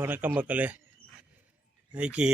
வணக்கம் மக்களே. இன்னைக்கு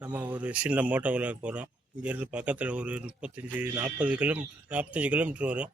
நம்ம ஒரு சின்ன மோட்டோ விழா போகிறோம் இங்கேருந்து பக்கத்தில் ஒரு முப்பத்தஞ்சி நாற்பது கிலோமீட்டர் நாற்பத்தஞ்சி கிலோமீட்டர் வரும்.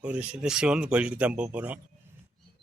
ஒரு சின்ன சிவன் கோயிலுக்கு தான் போக போகிறோம்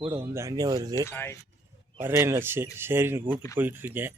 கூட வந்து அண்ணன் வருது. வரேன்னாச்சு சரின்னு கூப்பிட்டு போயிட்டுருக்கேன்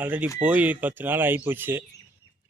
ஆல்ரெடி போய் பத்து நாள் ஆகிப்போச்சு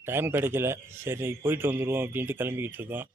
டைம் கிடைக்கல. சரி போயிட்டு வந்துடுவோம் அப்படின்ட்டு கிளம்பிக்கிட்டு இருக்கோம்.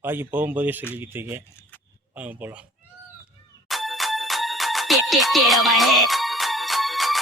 பாக்கி போகும்போதே சொல்லிக்கிட்டு இருக்கேன். வாங்க போகலாம்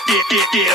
Get, get, get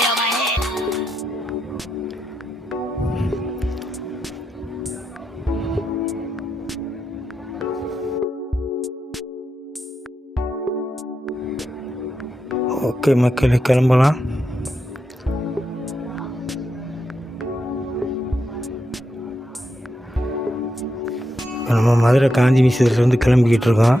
இப்போ நம்ம மதுரை காஞ்சி மியூசியத்துலேருந்து கிளம்பிக்கிட்டு இருக்கோம்.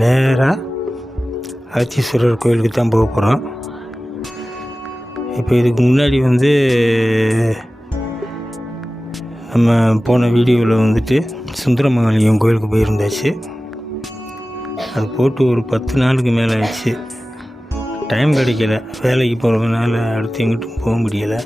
நேராக அச்சீஸ்வரர் கோயிலுக்கு தான் போக போகிறோம் இப்போ இதுக்கு முன்னாடி வந்து நம்ம போன வீடியோவில் வந்துட்டு சுந்தரமங்கலியம் கோயிலுக்கு போயிருந்தாச்சு. அது போட்டு ஒரு பத்து நாளுக்கு மேலே ஆயிடுச்சு டைம் கிடைக்கல. வேலைக்கு போகிறதுனால அடுத்து எங்கிட்டும் போக முடியலை.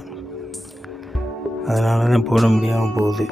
அதனால தான் போட முடியாமல் போகுது.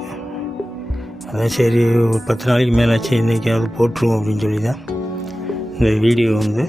அதான் சரி ஒரு பத்து நாளைக்கு மேலே ஆச்சு இன்றைக்காவது போட்டுருவோம் அப்படின்னு சொல்லி தான் இந்த வீடியோ வந்து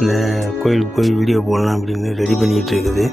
இந்த கோயிலுக்கு போய் வீடியோ போடலாம் அப்படின்னு ரெடி பண்ணிகிட்டு இருக்குது.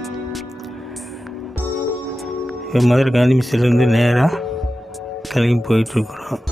இப்போ மதுரை காந்தி மிஸ்லேருந்து நேராக கிளம்பி போயிட்டுருக்குறோம்.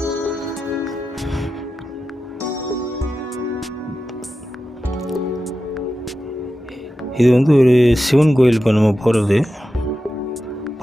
இது வந்து ஒரு சிவன் கோயில் இப்போ நம்ம போகிறது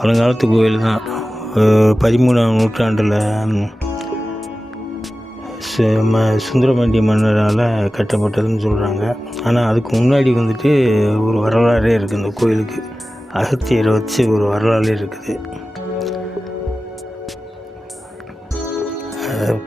பழங்காலத்து கோயில் தான். பதிமூணாம் நூற்றாண்டில் சு- ம- சுந்தரபாண்டிய மன்னரால் கட்டப்பட்டதுன்னு சொல்கிறாங்க ஆனால் அதுக்கு முன்னாடி வந்துட்டு ஒரு வரலாறே இருக்குது இந்த கோயிலுக்கு. அகத்தியரை வச்சு ஒரு வரலாறே இருக்குது.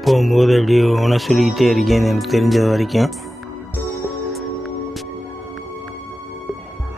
போகும்போது அப்படியே ஒன்றா சொல்லிக்கிட்டே இருக்கேன் எனக்கு தெரிஞ்சது வரைக்கும்.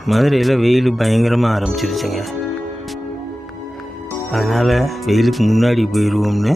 மதுரையில் வெயில் பயங்கரமாக ஆரம்பிச்சிருச்சுங்க. அதனால் வெயிலுக்கு முன்னாடி போயிடுவோம்னு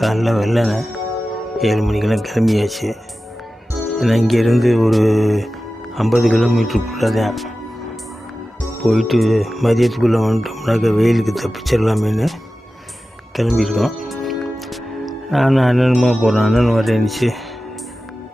காலைல வெள்ளனை. ஏழு மணிக்கெல்லாம் கிளம்பியாச்சு. ஏன்னா இங்கேருந்து ஒரு ஐம்பது கிலோமீட்டருக்குள்ளே தான். போயிட்டு மதியத்துக்குள்ளே வந்துட்டோம்னாக்க வெயிலுக்கு தப்பிச்சிடலாமேன்னு கிளம்பியிருக்கோம். நானும் அண்ணனுமா போகிறேன் அண்ணன் வரேன்னுச்சு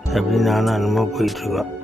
அப்படின்னு நானும் அண்ணமாக போயிட்டுருக்கோம்.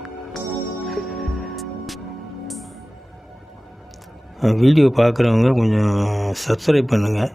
வீடியோ பார்க்குறவங்க கொஞ்சம் சப்ஸ்கிரைப் பண்ணுங்கள்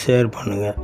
ஷேர் பண்ணுங்கள்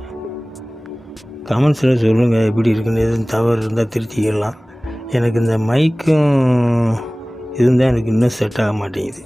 கமெண்ட்ஸில் சொல்லுங்கள் எப்படி இருக்குன்னு எதுவும் தவறு இருந்தால் திருத்திக்கலாம் எனக்கு இந்த மைக்கும் இதுவும் தான் எனக்கு இன்னும் செட் ஆக மாட்டேங்குது.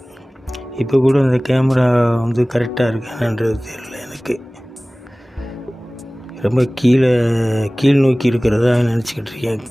இப்போ கூட இந்த கேமரா வந்து கரெக்டாக இருக்கானன்றது தெரியல எனக்கு. ரொம்ப கீழே கீழ் நோக்கி இருக்கிறதா நினச்சிக்கிட்டு இருக்கேன்.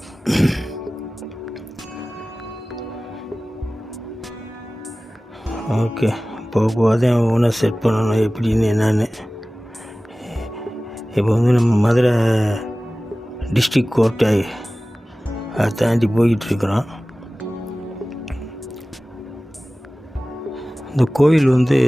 ஓகே போக போக தான் ஒவ்வொன்றா செட் பண்ணணும் எப்படின்னு என்னான்னு. இப்போ வந்து நம்ம மதுரை டிஸ்ட்ரிக் கோர்ட்டை அதை தாண்டி போய்கிட்டுருக்குறோம் இந்த கோயில் வந்து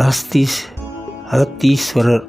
அகஸ்தீஸ் அகத்தீஸ்வரர்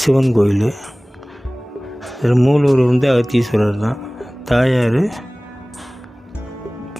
சிவன் கோயில். இதில் மூலூர் வந்து அகத்தீஸ்வரர் தான். தாயார்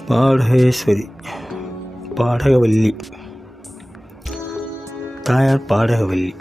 பாடகேஸ்வரி பாடகவல்லி தாயார் பாடகவல்லி.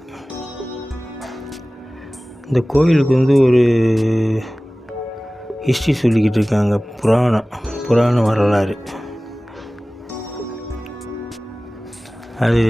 இந்த கோயிலுக்கு வந்து ஒரு ஹிஸ்ட்ரி சொல்லிக்கிட்டு இருக்காங்க. புராணம் புராண வரலாறு. அது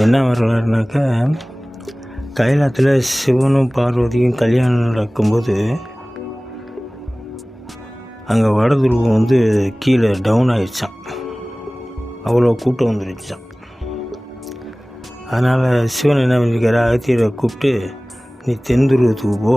என்ன வரலாறுனாக்கா கைலாத்தில் சிவனும் பார்வதியும் கல்யாணம் நடக்கும்போது அங்கே வடதுருவம் வந்து கீழே டவுன் ஆயிடுச்சான் அவ்வளோ கூட்டம் வந்துருச்சான் அதனால் சிவன் என்ன பண்ணியிருக்காரு அகத்தியரை கூப்பிட்டு நீ தென்துருவத்துக்கு போ.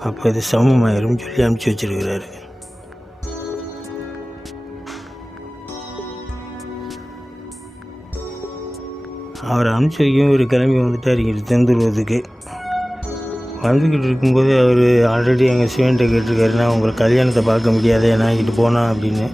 அப்போ இது சமமாயிரும்னு சொல்லி அனுப்பிச்சி வச்சிருக்கிறாரு. அவர் அனுப்பிச்சி வைக்கவும் இவர் கிளம்பி வந்துட்டார் இங்கே தென்துருவத்துக்கு வந்துக்கிட்டு இருக்கும்போது அவர் ஆல்ரெடி எங்கள் சிவன்கிட்ட கேட்டிருக்காரு நான் உங்களை கல்யாணத்தை பார்க்க முடியாதே நான் இங்கிட்டு போனா அப்படின்னு.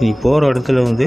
நீ போகிற இடத்துல வந்து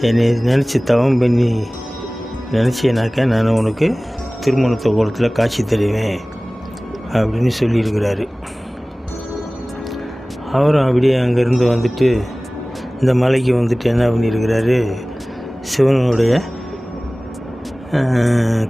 என்னை நினச்சி தவம் பண்ணி நினச்சேனாக்கா நான் உனக்கு திருமணத்தை கோலத்தில் காட்சி தருவேன் அப்படின்னு சொல்லியிருக்கிறாரு. அவரும் அப்படியே அங்கேருந்து வந்துட்டு இந்த மலைக்கு வந்துட்டு என்ன பண்ணியிருக்கிறாரு சிவனுடைய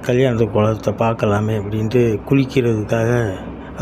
கல்யாணத்து குளத்தை பார்க்கலாமே அப்படின்ட்டு குளிக்கிறதுக்காக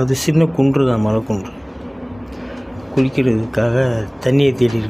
அது சின்ன குன்று தான் மலை குன்று. குளிக்கிறதுக்காக தண்ணியை தேடி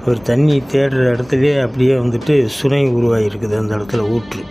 அவர் தண்ணி தேடுற இடத்துலையே அப்படியே வந்துட்டு சுனை உருவாகிருக்குது அந்த இடத்துல ஊற்று.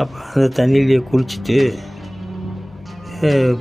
அப்போ அந்த தண்ணியிலேயே குளிச்சுட்டு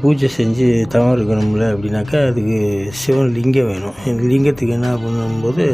பூஜை செஞ்சு தவம் இருக்கணும்ல அப்படின்னாக்கா அதுக்கு சிவன் லிங்கம் வேணும். இந்த லிங்கத்துக்கு என்ன பண்ணும்போது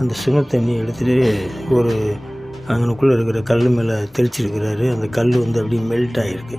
அந்த சுன தண்ணியை எடுத்துகிட்டு ஒரு அங்கனுக்குள்ளே இருக்கிற கல் மேலே தெளிச்சிருக்கிறாரு. அந்த கல் வந்து அப்படியே மெல்ட் ஆகிருக்கு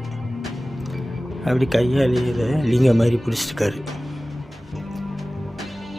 அப்படி கையாலேயே இதை லிங்கம் மாதிரி பிடிச்சிருக்காரு.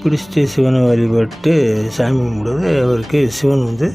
பிடிச்சிட்டு சிவனை வழிபட்டு சாமி கும்பிடுறது அவருக்கு சிவன் வந்து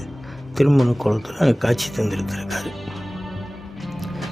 திருமண குளத்தில் காட்சி தந்திருந்திருக்காரு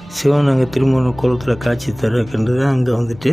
சிவன் அங்கே திருமண குளத்தில் காட்சி தரக்கின்றது அங்கே வந்துட்டு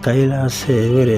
கைலாச இவர்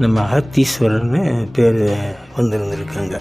நம்ம அகத்தீஸ்வரர்னு பேர் வந்திருந்திருக்காங்க.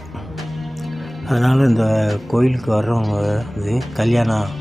அதனால் இந்த கோயிலுக்கு வர்றவங்க வந்து கல்யாணம்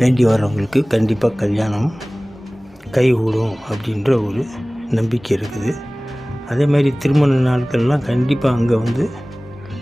வேண்டி வர்றவங்களுக்கு கண்டிப்பாக கல்யாணம் கைகூடும் அப்படின்ற ஒரு நம்பிக்கை இருக்குது. அதே மாதிரி திருமண நாட்கள்லாம் கண்டிப்பாக அங்கே வந்து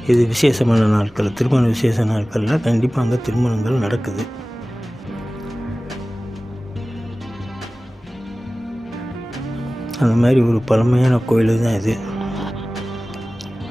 இது விசேஷமான நாட்கள் திருமண விசேஷ நாட்கள்லாம் கண்டிப்பாக அங்கே திருமணங்கள் நடக்குது. அந்த மாதிரி ஒரு பழமையான கோயில் தான் இது.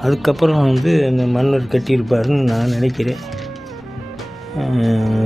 அதுக்கப்புறம் வந்து அந்த மன்னர் கட்டியிருப்பாருன்னு நான் நினைக்கிறேன்.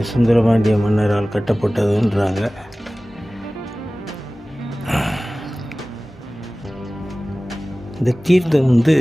சுந்தரபாண்டிய மன்னரால் கட்டப்பட்டதுன்றாங்க. இந்த தீர்த்தம் வந்து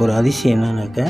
ஒரு அதிசயம் என்னன்னாக்கா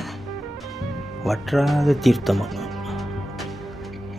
வற்றாத தீர்த்தமாக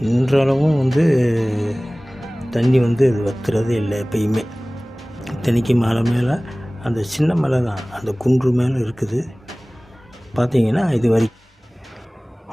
இன்றளவும் வந்து தண்ணி வந்து அது வத்துறதே இல்லை எப்பயுமே. இத்தனைக்கு மலை மேலே அந்த சின்ன மலை தான். அந்த குன்று மேலே இருக்குது. பார்த்தீங்கன்னா இது வரைக்கும்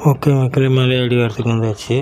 ஓகே மக்களே மலை அடிவாரத்துக்கு வந்தாச்சு.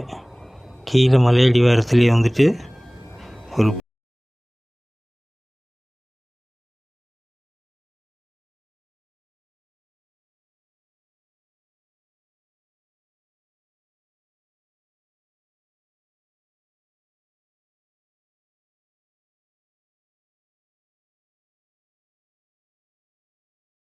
கீழே மலை அடிவாரத்துலேயே வந்துட்டு ஒரு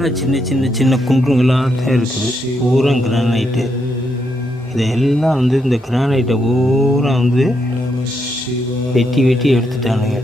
ஃபுல்லாக சின்ன சின்ன சின்ன குன்றுங்களாக தான் இருக்குது பூரா கிரானைட்டு இதெல்லாம் வந்து இந்த கிரானைட்டை பூரா வந்து வெட்டி வெட்டி எடுத்துட்டானுங்க.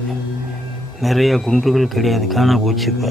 நிறையா குன்றுகள் கிடையாது. காணா போச்சு இப்போ.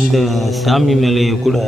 இந்த சாமி மேலேயே கூட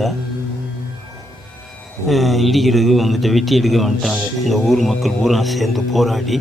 இடிக்கிறது இடிக்கிறதுக்கு வந்துட்டு வெட்டி எடுக்க வந்துட்டாங்க. இந்த ஊர் மக்கள் பூரா சேர்ந்து போராடி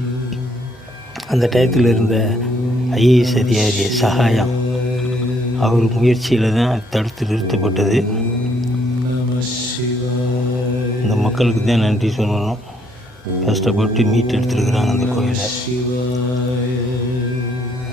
அந்த டயத்தில் இருந்த ஐஏஎஸ் அதிகாரி சகாயம் அவர் முயற்சியில் தான் தடுத்து நிறுத்தப்பட்டது. இந்த மக்களுக்கு தான் நன்றி சொல்லணும். கஷ்டப்பட்டு மீட் எடுத்துருக்குறாங்க அந்த கோயிலை.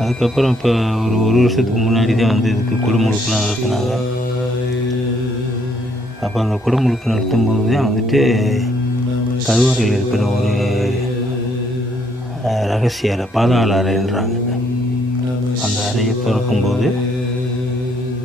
அதுக்கப்புறம் இப்போ ஒரு ஒரு வருஷத்துக்கு முன்னாடி தான் வந்து இதுக்கு குடமுழுக்கெலாம் நடத்துனாங்க. அப்போ அந்த குடமுழுக்கு நடத்தும்போது தான் வந்துட்டு கருவறையில் இருக்கிற ஒரு ரகசிய அறை பாதாள அறைன்றாங்க. அந்த அறையை திறக்கும்போது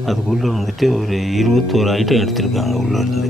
அதுக்குள்ளே வந்துட்டு ஒரு இருபத்தோரு ஐட்டம் எடுத்திருக்காங்க உள்ளே இருந்து.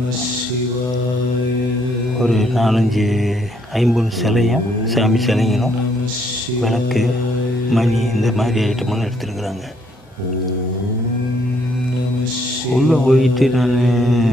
ஒரு நாலஞ்சு ஐம்பது சிலையும் சாமி சிலைங்களும் விளக்கு மணி இந்த மாதிரி ஐட்டமெல்லாம் எடுத்துருக்குறாங்க. உள்ளே போயிட்டு நான்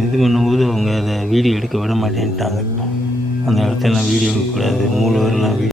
இது பண்ணும்போது அவங்க அதை வீடியோ எடுக்க விட மாட்டேன்ட்டாங்க. அந்த இடத்தெல்லாம் வீடியோ எடுக்கக்கூடாது. மூலவரெல்லாம் வீடியோ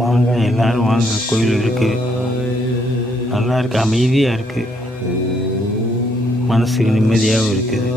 வாங்க எல்லாரும் வாங்க. கோயில் இருக்குது நல்லா இருக்கு. அமைதியாக இருக்குது மனசுக்கு நிம்மதியாகவும் இருக்குது.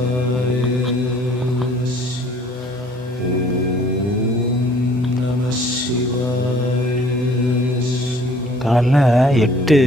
காலைல எட்டு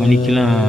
மணிக்கெலாம்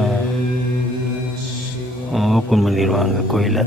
ஓப்பன் பண்ணிடுவாங்க கோயிலை.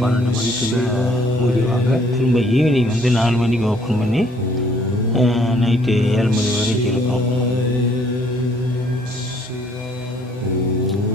பன்னெண்டு மணிக்குள்ளே முடிவாக திரும்ப ஈவினிங் வந்து நாலு மணிக்கு ஓப்பன் பண்ணி நைட்டு ஏழு மணி வரைக்கும் இருக்கும்.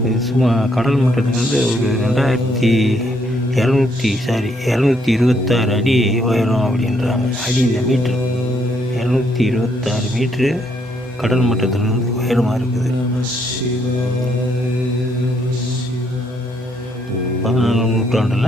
இது சும்மா கடல் மட்டத்துலேருந்து ஒரு ரெண்டாயிரத்தி இரநூத்தி சாரி இரநூத்தி இருபத்தாறு அடி உயரம் அப்படின்றாங்க. அடி இந்த மீட்ரு இரநூத்தி இருபத்தாறு மீட்ரு கடல் மட்டத்திலிருந்து உயரமாக இருக்குது. பதினாலாம் நூற்றாண்டில்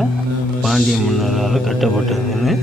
பாண்டிய மன்னரால் கட்டப்பட்டதுன்னு.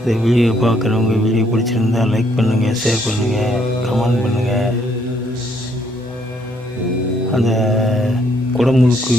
இந்த வீடியோ பார்க்குறவங்க வீடியோ பிடிச்சிருந்தா லைக் பண்ணுங்கள் ஷேர் பண்ணுங்கள் கமெண்ட் பண்ணுங்கள் அந்த குடமுழுக்கு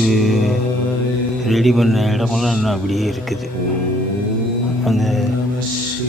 ரெடி பண்ண இடமெல்லாம் இன்னும் அப்படியே இருக்குது. அந்த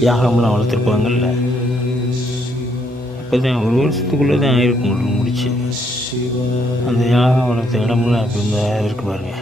யாகம்லாம் வளர்த்துருப்பாங்கல்ல. இப்போ தான் ஒரு வருஷத்துக்குள்ளே தான் ஆயிருக்கும் முடிச்சு. அந்த யாகம் வளர்த்த இடமெல்லாம் இப்போ இந்த இருக்கு பாருங்க.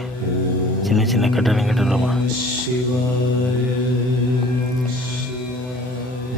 சின்ன சின்ன கட்டணம் கட்டணமா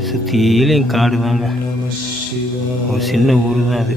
சுற்றிலையும் காடு தாங்க. ஒரு சின்ன ஊர் தான் அது.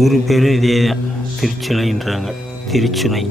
ஊர் பேர் இதே தான் திருச்சுனைன்றாங்க திருச்சுனை.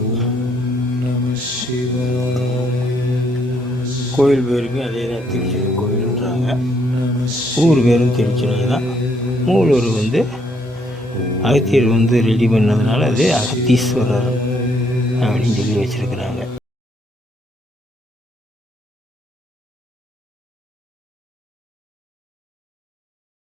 கோயில் பேருக்கு அதே தான் திருச்சுனை கோயில்ன்றாங்க. ஊர் பேரும் திருச்சுனை தான். மூலூர் வந்து அகத்தியர் வந்து ரெடி பண்ணதுனால அது அகத்தீஸ்வரர் அப்படின்னு சொல்லி வச்சுருக்குறாங்க.